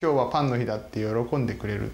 今日はパンの日だって喜んでくれる。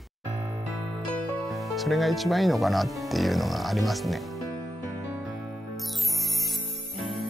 それが一番いいのかなっていうのがありますね。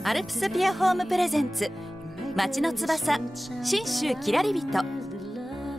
アルプスピアホームプレゼンツ町の翼信州きらりびと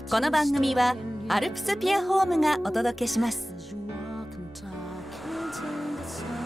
この番組はアルプスピアホームがお届けします。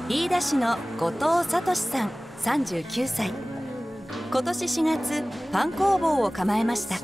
飯田市の後藤聡さん39歳。今年4月パン工房を構えました。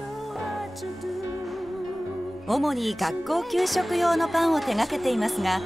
主に学校給食用のパンを手掛けていますが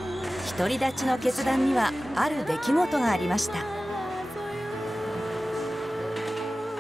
独り立ちの決断にはある出来事がありました。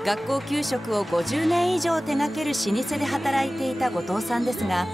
学校給食を50年以上手掛ける老舗で働いていた後藤さんですが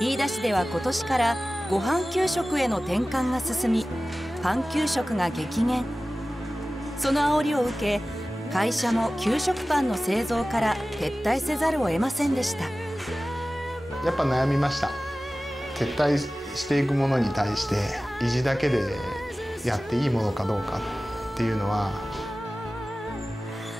飯田市では今年からご飯給食への転換が進みパン給食が激減。その煽りを受け会社も給食パンの製造から撤退せざるを得ませんでした。やっぱ悩みました。撤退していくものに対して意地だけでやっていいものかどうかっていうのは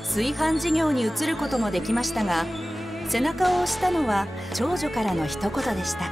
炊飯事業に移ることもできましたが背中を押したのは長女からの一言でした。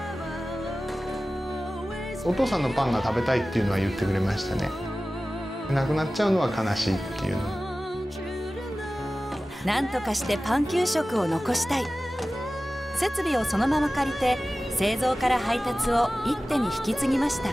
お父さんのパンが食べたいっていうのは言ってくれましたね。なくなっちゃうのは悲しいっていうの。なんとかしてパン給食を残したい設備をそのまま借りて製造から配達を一手に引き継ぎました。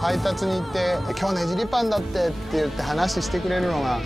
配達に行って「今日ねじりパンだって」って言って話してくれるのが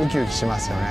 ウキウキしますよね。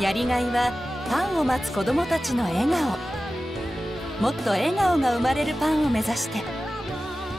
やりがいはパンを待つ子どもたちの笑顔。もっと笑顔が生まれるパンを目指して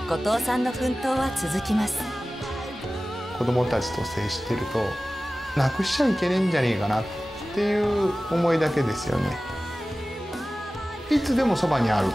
後藤さんの奮闘は続きます。子どもたちと接してるとなくしちゃいけねえんじゃねえかなっていう思いだけですよね。いつでもそばにある。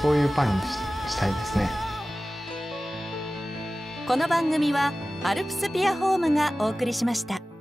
そういうパンにしたいですね。この番組はアルプスピアホームがお送りしました。